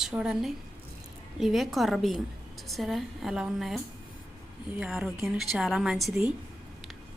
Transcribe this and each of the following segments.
చూడండి. ఇవే కొర్ర బియ్యం. చూసారా ఎలా ఉన్నాయో? ఇవి ఆరోగ్యానికి చాలా మంచిది.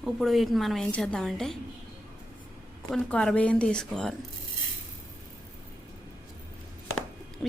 ఇప్పుడు వీటిని మనం ఏం చేద్దామంటే కొన్ని కొర్ర బియ్యం తీసుకోవాలి.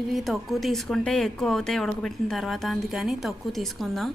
ఇవి తక్కువ తీసుకుంటే ఎక్కువ అవుతాయి ఉడకబెట్టిన తర్వాత అందుకని తక్కువ తీసుకుందాం.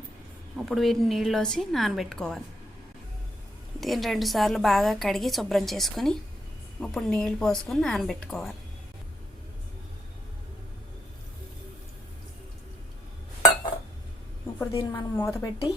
ఇప్పుడు వీటిని నీళ్ళు నానబెట్టుకోవాలి. దీన్ని రెండు సార్లు బాగా కడిగి శుభ్రం చేసుకొని ఇప్పుడు నీళ్ళు పోసుకొని నానబెట్టుకోవాలి. ఇప్పుడు దీన్ని మనం మూత పెట్టి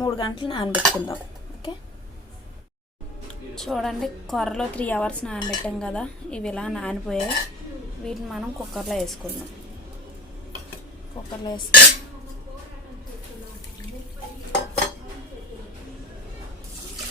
మూడు గంటలు నానబెట్టుకుందాం. ఓకే? చూడండి కొర్రలో త్రీ అవర్స్ నానబెట్టాం కదా ఇవి ఇలా నానిపోయాయి. వీటిని మనం కుక్కర్లో వేసుకుందాం. కుక్కర్లో వేసుకుని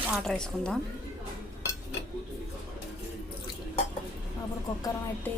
వాటర్ వేసుకుందాం. అప్పుడు కుక్కర్ పెట్టి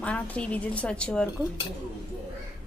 మనం త్రీ విజిల్స్ వచ్చే వరకు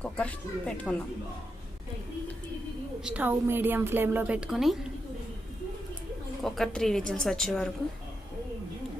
కుక్కర్ పెట్టుకుందాం. స్టవ్ మీడియం ఫ్లేమ్లో పెట్టుకొని కుక్కర్ త్రీ విజిల్స్ వచ్చే వరకు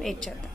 వెయిట్ చేద్దాం.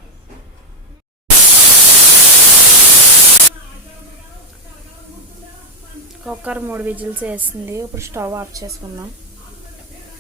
కుక్కర్ మూడు విజిల్స్ వేసింది. ఇప్పుడు స్టవ్ ఆఫ్ చేసుకుందాం.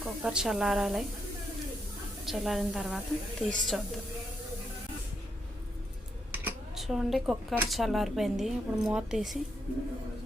కుక్కర్ చల్లారాలి. చల్లారిన తర్వాత తీసి చూద్దాం. చూడండి కుక్కర్ చల్లారిపోయింది. ఇప్పుడు మూత తీసి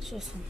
చూసాం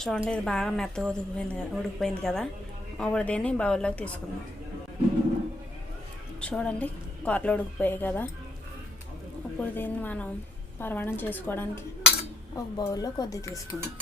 చూడండి ఇది బాగా మెత్తగా ఉడికిపోయింది ఉడికిపోయింది కదా. అప్పుడు దీన్ని బౌల్లోకి తీసుకుందాం. చూడండి కూరలు ఉడికిపోయాయి కదా. ఇప్పుడు దీన్ని మనం పరమాణం చేసుకోవడానికి ఒక బౌల్లో కొద్ది తీసుకుందాం.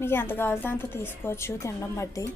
మీకు ఎంత కావాలితే అంత తీసుకోవచ్చు తినడం బట్టి.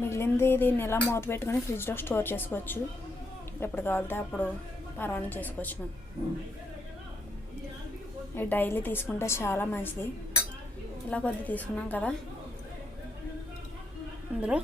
మిగిలింది దీన్ని ఇలా మూత పెట్టుకుని ఫ్రిడ్జ్లో స్టోర్ చేసుకోవచ్చు. ఎప్పుడు కావాలితే అప్పుడు పరమాణం చేసుకోవచ్చు మనం ఇది డైలీ తీసుకుంటే చాలా మంచిది. ఇలా కొద్ది తీసుకున్నాం కదా. ఇందులో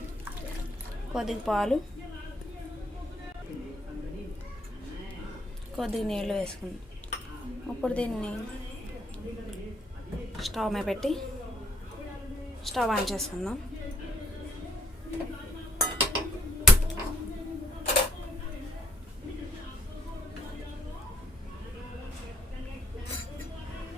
కొద్దిగా పాలు కొద్దిగా నీళ్ళు వేసుకుందాం. ఇప్పుడు దీన్ని స్టవ్ మీద పెట్టి స్టవ్ ఆన్ చేసుకుందాం.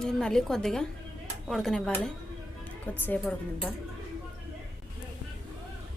నేను మళ్ళీ కొద్దిగా ఉడకనివ్వాలి. కొద్దిసేపు ఉడకనిద్దాం.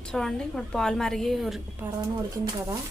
చూడండి ఇప్పుడు పాలు మరిగి పరవను ఉడికింది కదా.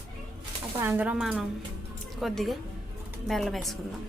అప్పుడు అందులో మనం కొద్దిగా బెల్లం వేసుకుందాం.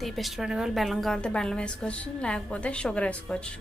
తీపి ఇష్టపడే వాళ్ళు బెల్లం కావాలితే బెల్లం వేసుకోవచ్చు లేకపోతే షుగర్ వేసుకోవచ్చు.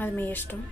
అది మీ ఇష్టం.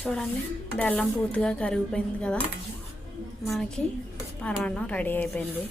చూడండి బెల్లం పూర్తిగా కరిగిపోయింది కదా. మనకి పరమాన్నం రెడీ అయిపోయింది.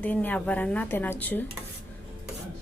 దీన్ని ఎవరన్నా తినచ్చు.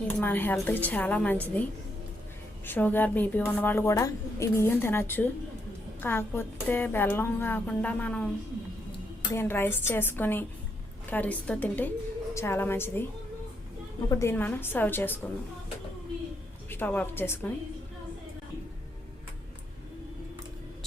ఇది మన హెల్త్కి చాలా మంచిది. షుగర్ బీపీ ఉన్నవాళ్ళు కూడా ఈ బియ్యం తినచ్చు. కాకపోతే బెల్లం కాకుండా మనం దీన్ని రైస్ చేసుకొని కర్రీస్తో తింటే చాలా మంచిది. ఇప్పుడు దీన్ని మనం సర్వ్ చేసుకుందాం. స్టవ్ ఆఫ్ చేసుకొని.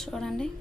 చూడండి.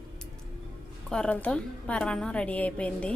కొర్రలతో పరమాన్నం రెడీ అయిపోయింది.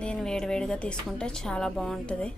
దీన్ని వేడివేడిగా తీసుకుంటే చాలా బాగుంటుంది.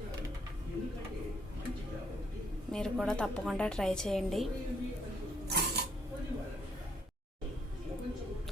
మీరు కూడా తప్పకుండా ట్రై చేయండి.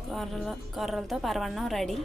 కొర్రల కొర్రలతో పరమాన్నం రెడీ.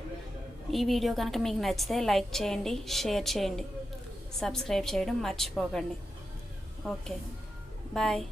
ఈ వీడియో కనుక మీకు నచ్చితే లైక్ చేయండి షేర్ చేయండి. సబ్స్క్రైబ్ చేయడం మర్చిపోకండి. ఓకే. బాయ్.